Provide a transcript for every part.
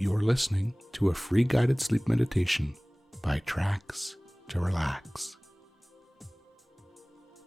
You're listening to a free guided sleep meditation by Tracks to Relax.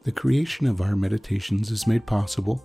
The creation of our meditations is made possible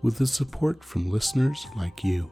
with the support from listeners like you.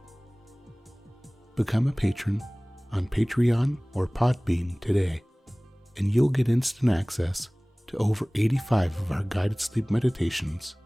Become a patron on Patreon or Podbean today, and you'll get instant access to over 85 of our guided sleep meditations.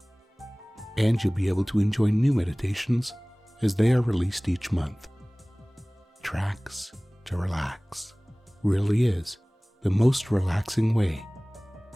And you'll be able to enjoy new meditations as they are released each month. Tracks to Relax really is the most relaxing way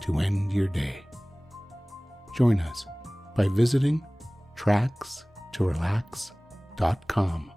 to end your day. Join us by visiting trackstorelax.com.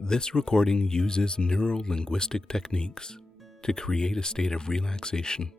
This recording uses neuro linguistic techniques to create a state of relaxation.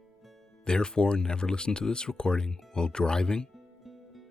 Therefore, never listen to this recording while driving,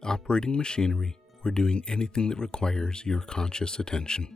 operating machinery, or doing anything that requires your conscious attention.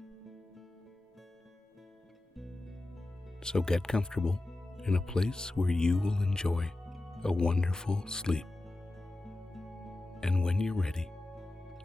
So get comfortable in a place where you will enjoy a wonderful sleep. And when you're ready,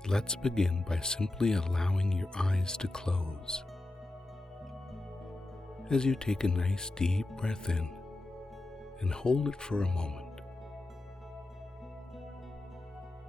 let's begin by simply allowing your eyes to close as you take a nice deep breath in and hold it for a moment.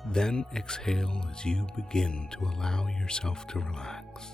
Then exhale as you begin to allow yourself to relax.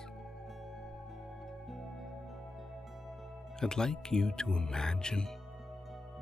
I'd like you to imagine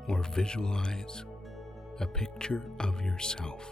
or visualize a picture of yourself.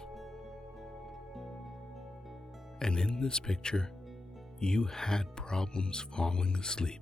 And in this picture, you had problems falling asleep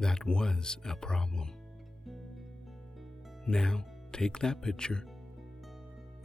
that was a problem. Now take that picture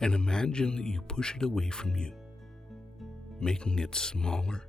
and imagine that you push it away from you, making it smaller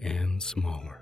and smaller.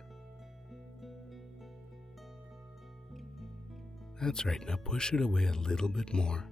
That's right, now push it away a little bit more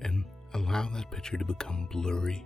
and allow that picture to become blurry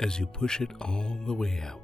as you push it all the way out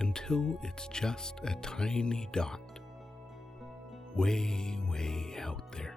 until it's just a tiny dot way, way out there.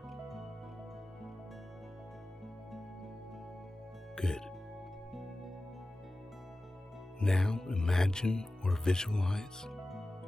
Now imagine or visualize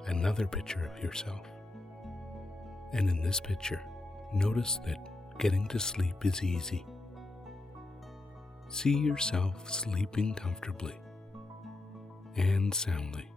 another picture of yourself. And in this picture, notice that getting to sleep is easy. See yourself sleeping comfortably and soundly.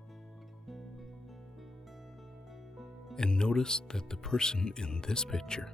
and notice that the person in this picture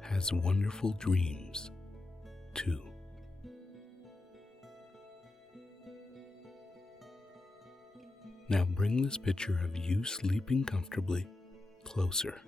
has wonderful dreams too. Now bring this picture of you sleeping comfortably closer.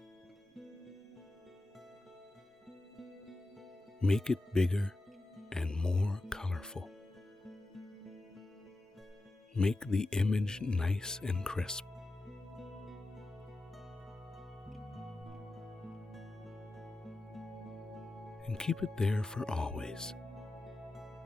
Make it bigger and more colorful. Make the image nice and crisp. and keep it there for always,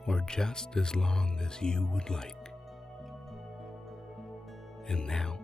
or just as long as you would like. And now,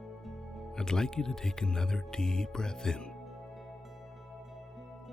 I'd like you to take another deep breath in.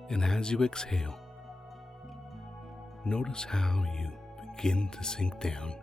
And as you exhale, notice how you begin to sink down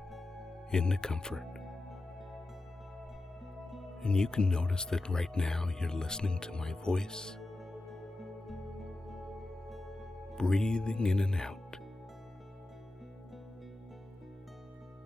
into comfort. And you can notice that right now you're listening to my voice breathing in and out.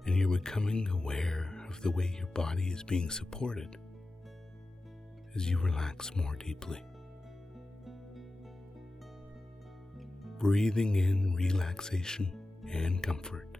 And you're becoming aware of the way your body is being supported as you relax more deeply. Breathing in relaxation and comfort,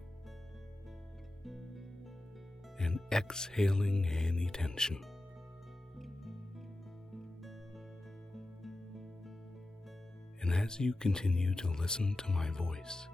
and exhaling any tension. And as you continue to listen to my voice,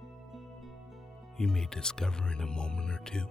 you may discover in a moment or two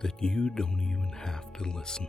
that you don't even have to listen.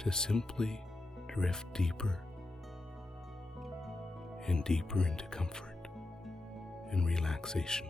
To simply drift deeper and deeper into comfort and relaxation.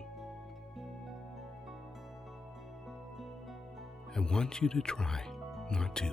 I want you to try not to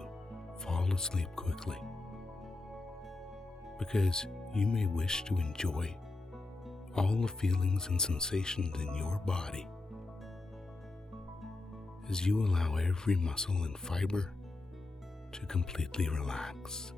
fall asleep quickly because you may wish to enjoy all the feelings and sensations in your body as you allow every muscle and fiber to completely relax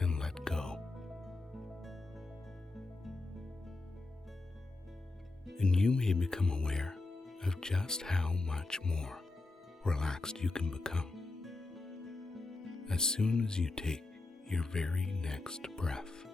and let go. And you may become aware of just how much more relaxed you can become as soon as you take your very next breath.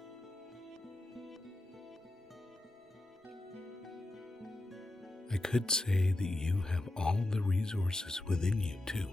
I could say that you have all the resources within you to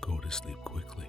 go to sleep quickly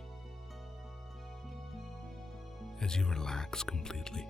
as you relax completely.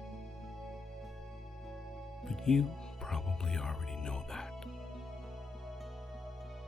But you probably already know that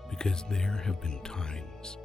because there have been times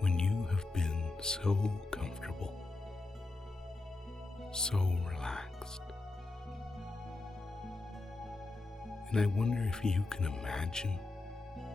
when you have been so comfortable, so relaxed. And I wonder if you can imagine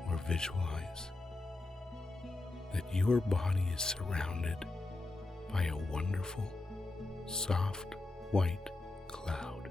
or visualize that your body is surrounded by a wonderful, soft, white cloud.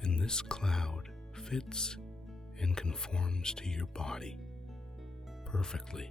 And this cloud fits and conforms to your body perfectly.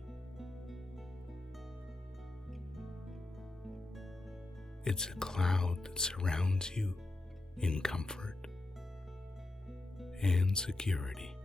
It's a cloud that surrounds you in comfort and security.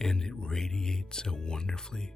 And it radiates a wonderfully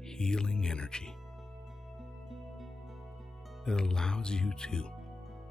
healing energy that allows you to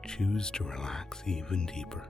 choose to relax even deeper.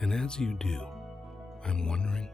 And as you do, I'm wondering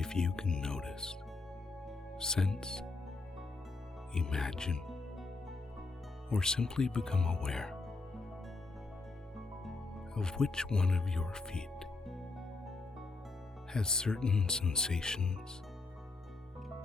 if you can notice, sense, imagine, or simply become aware of which one of your feet has certain sensations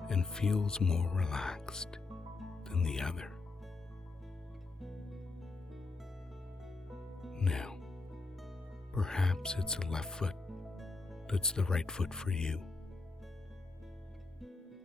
and feels more relaxed than the other. Now, perhaps it's a left foot that's the right foot for you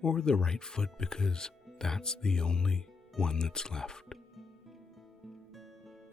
or the right foot because that's the only one that's left.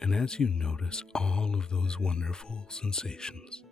And as you notice all of those wonderful sensations,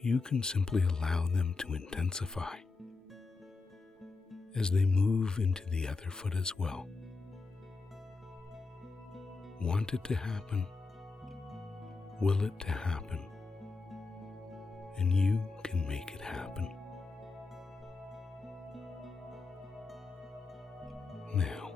you can simply allow them to intensify as they move into the other foot as well. Want it to happen? Will it to happen? And you can make it happen. Now,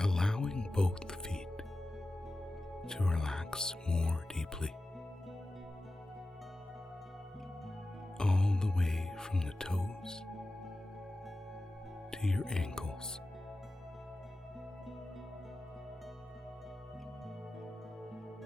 allowing both feet to relax more deeply, all the way from the toes to your ankles.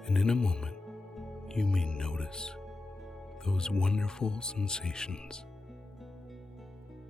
And in a moment, you may notice those wonderful sensations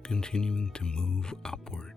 continuing to move upward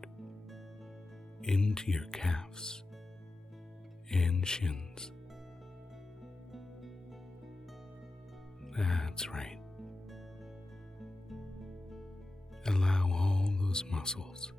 into your calves and shins. That's right. Allow all those muscles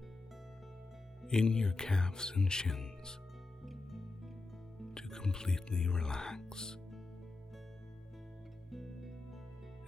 in your calves and shins to completely relax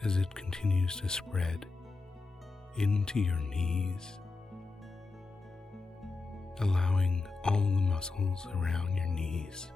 as it continues to spread into your knees allowing all the muscles around your knees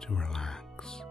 to relax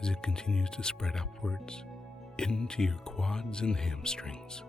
as it continues to spread upwards into your quads and hamstrings.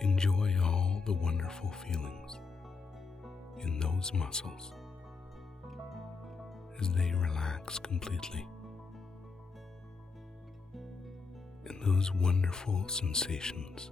Enjoy all the wonderful feelings in those muscles as they relax completely. And those wonderful sensations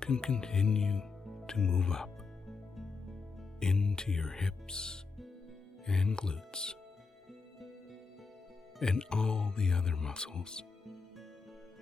can continue to move up into your hips and glutes and all the other muscles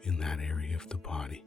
in that area of the body.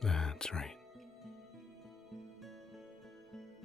That's right.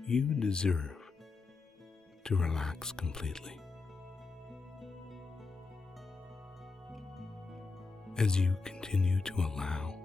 you deserve to relax completely. As you continue to allow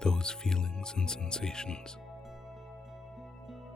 those feelings and sensations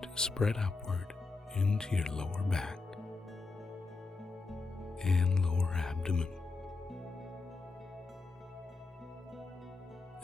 to spread upward into your lower back and lower abdomen.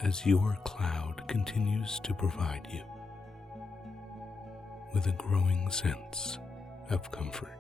As your cloud continues to provide you with a growing sense of comfort.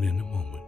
And in a moment,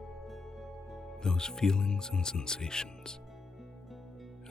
those feelings and sensations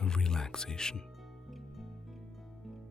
of relaxation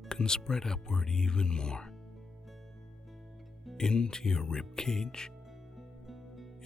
can spread upward even more into your rib cage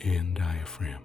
and diaphragm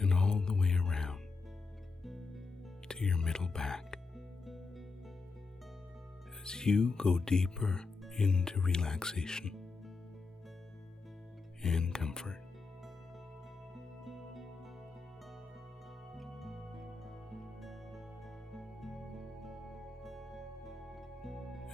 and all the way around to your middle back. As you go deeper into relaxation and comfort.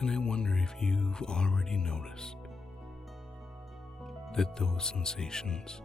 And I wonder if you've already noticed that those sensations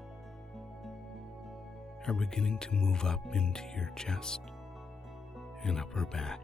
are beginning to move up into your chest and upper back,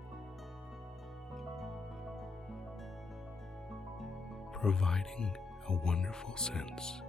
providing a wonderful sense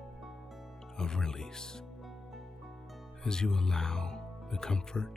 of release as you allow the comfort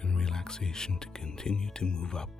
and relaxation to continue to move up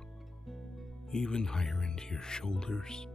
even higher into your shoulders,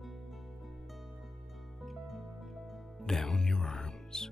down your arms,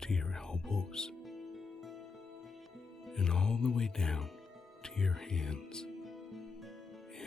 to your elbows, and all the way down to your hands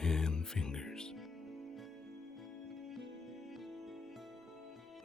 and fingers.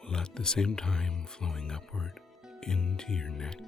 While at the same time flowing upward into your neck,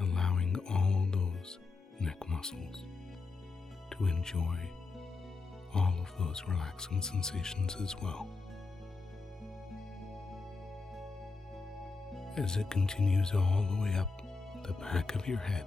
allowing all those neck muscles to enjoy all of those relaxing sensations as well. As it continues all the way up the back of your head,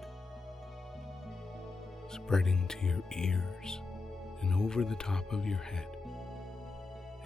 spreading to your ears and over the top of your head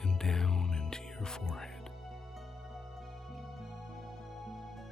and down into your forehead.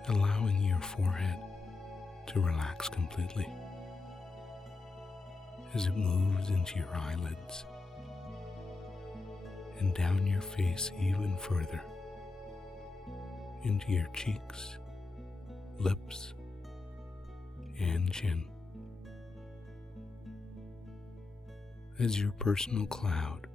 Allowing your forehead to relax completely as it moves into your eyelids and down your face even further into your cheeks, lips, and chin. As your personal cloud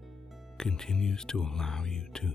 continues to allow you to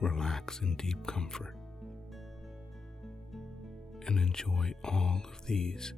relax in deep comfort and enjoy all of these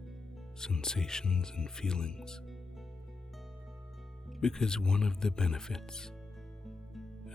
sensations and feelings because one of the benefits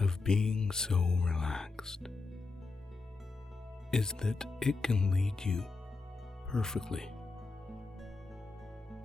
of being so relaxed is that it can lead you perfectly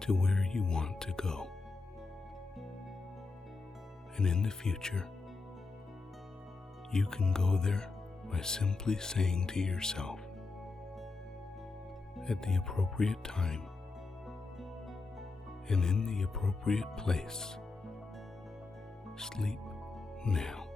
to where you want to go. And in the future, you can go there by simply saying to yourself at the appropriate time and in the appropriate place Sleep now.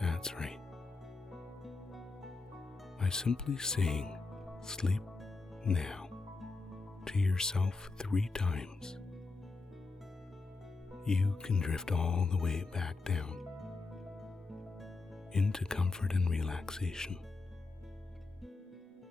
That's right. By simply saying sleep now to yourself three times, you can drift all the way back down into comfort and relaxation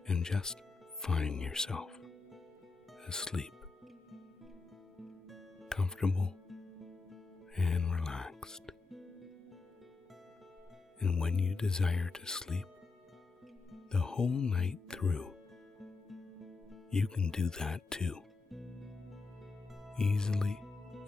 and just find yourself asleep, comfortable and relaxed. And when you desire to sleep the whole night through, you can do that too, easily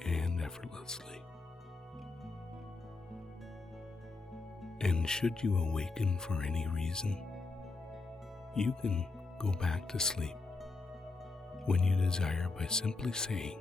and effortlessly. And should you awaken for any reason, you can go back to sleep when you desire by simply saying,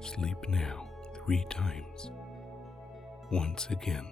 Sleep now three times, once again.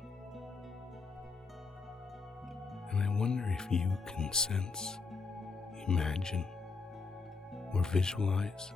And I wonder if you can sense, imagine, or visualize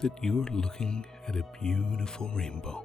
that you are looking at a beautiful rainbow.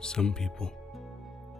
Some people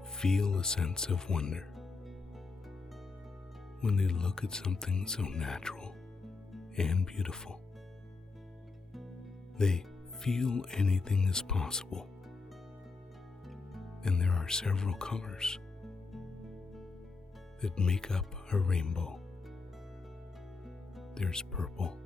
feel a sense of wonder when they look at something so natural and beautiful. They feel anything is possible, and there are several colors that make up a rainbow. There's purple,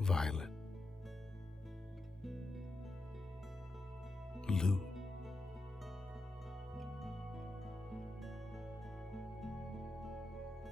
violet, blue,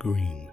green,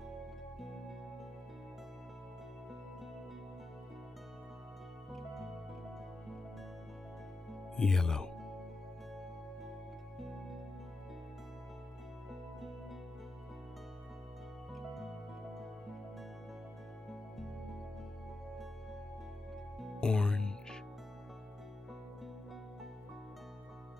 yellow.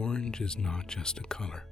Orange is not just a color,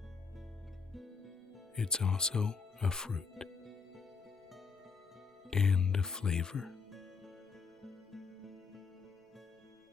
it's also a fruit and a flavor.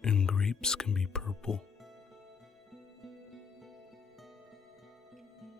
And grapes can be purple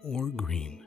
or green.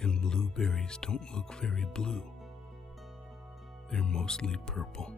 And blueberries don't look very blue, they're mostly purple.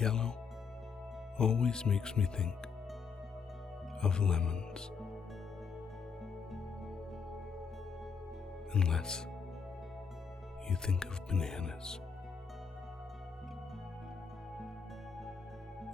Yellow always makes me think of lemons. Unless you think of bananas.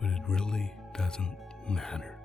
But it really doesn't matter.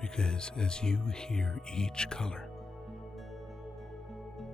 Because as you hear each color,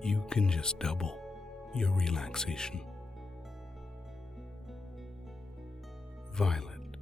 you can just double your relaxation. Violet,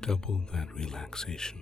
double that relaxation.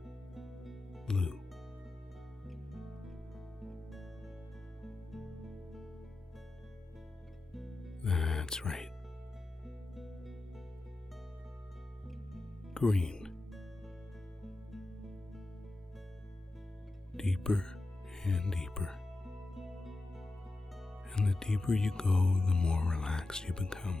The more relaxed you become.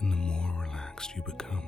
And the more relaxed you become,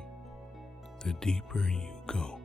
the deeper you go.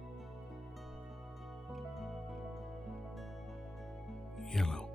Yellow.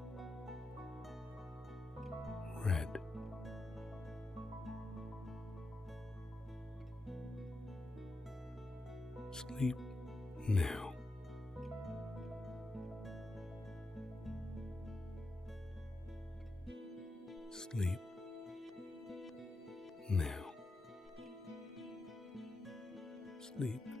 Sleep